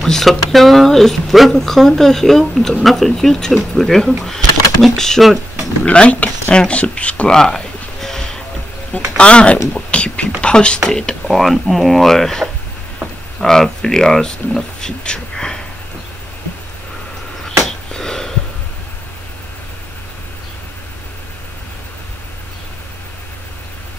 What's up y'all? It's Brother Conda here with another YouTube video. Make sure you like and subscribe. I will keep you posted on more uh, videos in the future.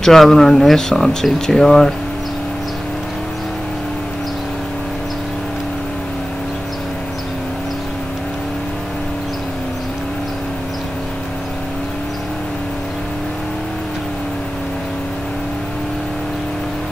Driving a Nissan GTR.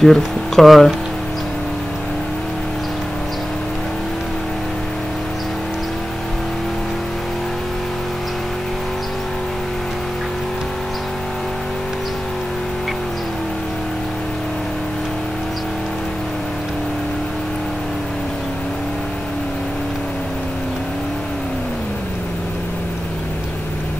Beautiful car.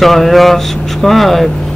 Sure y'all subscribe.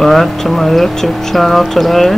Subscribe to my YouTube channel today.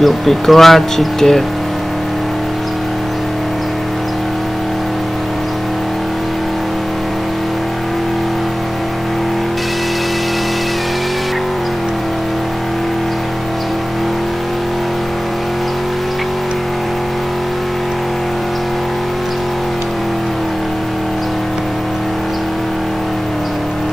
You'll be glad you did.